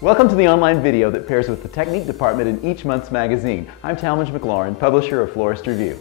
Welcome to the online video that pairs with the technique department in each month's magazine. I'm Talmage McLaurin, publisher of Florist Review.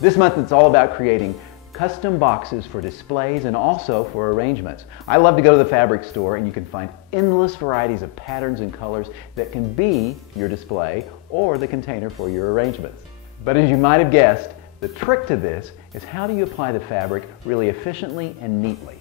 This month it's all about creating custom boxes for displays and also for arrangements. I love to go to the fabric store and you can find endless varieties of patterns and colors that can be your display or the container for your arrangements. But as you might have guessed, the trick to this is how do you apply the fabric really efficiently and neatly?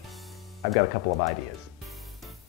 I've got a couple of ideas.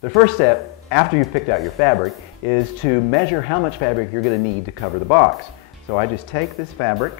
The first step, after you've picked out your fabric, is to measure how much fabric you're going to need to cover the box. So I just take this fabric,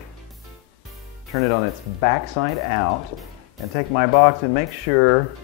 turn it on its backside out, and take my box and make sure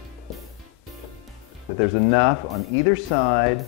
that there's enough on either side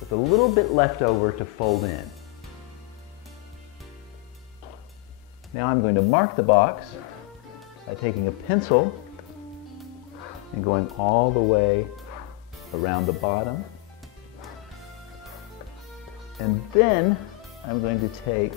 with a little bit left over to fold in. Now I'm going to mark the box by taking a pencil and going all the way around the bottom. And then I'm going to take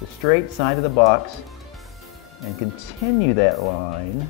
the straight side of the box and continue that line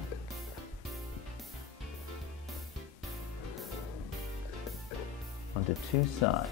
onto two sides.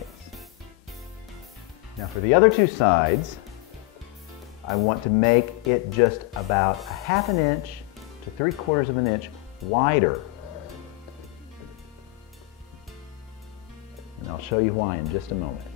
Now for the other two sides, I want to make it just about a half an inch to three quarters of an inch wider. I'll show you why in just a moment.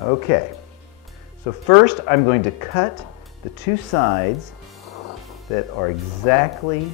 Okay, so first I'm going to cut the two sides that are exactly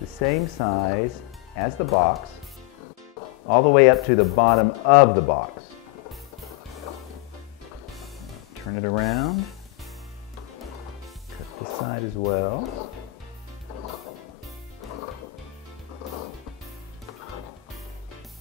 the same size as the box all the way up to the bottom of the box. Turn it around, cut this side as well.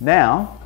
Now,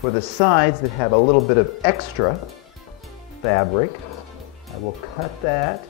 for the sides that have a little bit of extra fabric, I will cut that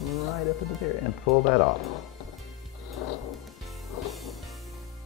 right up at the very and pull that off.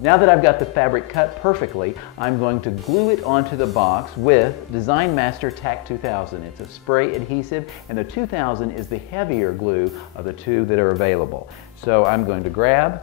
Now that I've got the fabric cut perfectly, I'm going to glue it onto the box with Design Master Tack 2000. It's a spray adhesive and the 2000 is the heavier glue of the two that are available. So I'm going to grab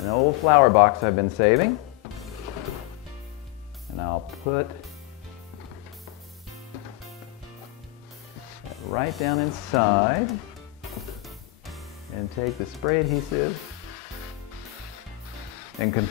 an old flower box I've been saving. And I'll put right down inside and take the spray adhesive and,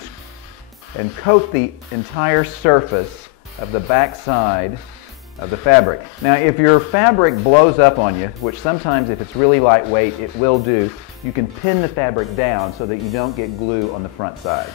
and coat the entire surface of the back side of the fabric. Now if your fabric blows up on you, which sometimes if it's really lightweight it will do, you can pin the fabric down so that you don't get glue on the front side.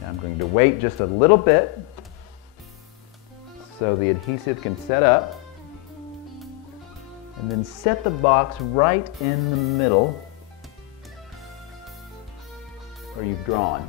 Now I'm going to wait just a little bit so the adhesive can set up and then set the box right in the middle where you've drawn.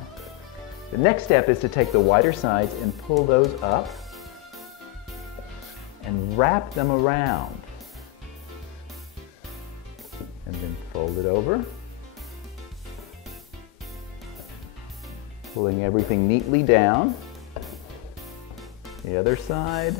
The next step is to take the wider sides and pull those up and wrap them around. And then fold it over. Pulling everything neatly down. The other side,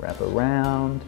wrap around.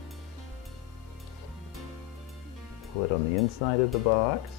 Pull it on the inside of the box.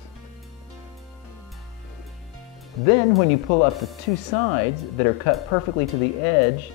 Then when you pull up the two sides that are cut perfectly to the edge,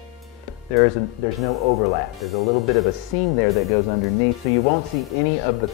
there is a, there's no overlap. There's a little bit of a seam there that goes underneath, so you won't see any of the,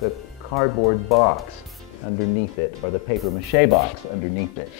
the cardboard box underneath it or the paper mache box underneath it.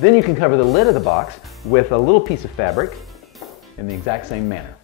Then you can cover the lid of the box with a little piece of fabric in the exact same manner.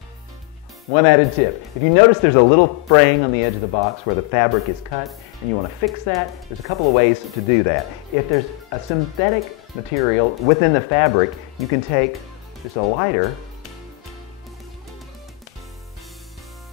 One added tip, if you notice there's a little fraying on the edge of the box where the fabric is cut and you want to fix that, there's a couple of ways to do that. If there's a synthetic material within the fabric, you can take just a lighter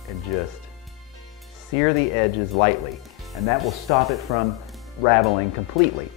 and just sear the edges lightly and that will stop it from raveling completely.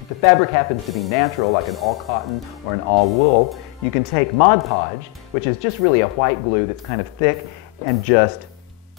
If the fabric happens to be natural, like an all cotton or an all wool, you can take Mod Podge, which is just really a white glue that's kind of thick, and just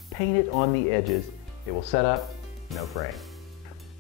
paint it on the edges. It will set up, no fraying.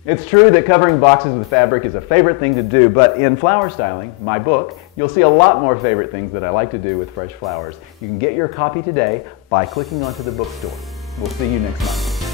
It's true that covering boxes with fabric is a favorite thing to do, but in Flower Styling, my book, you'll see a lot more favorite things that I like to do with fresh flowers. You can get your copy today by clicking onto the bookstore. We'll see you next month.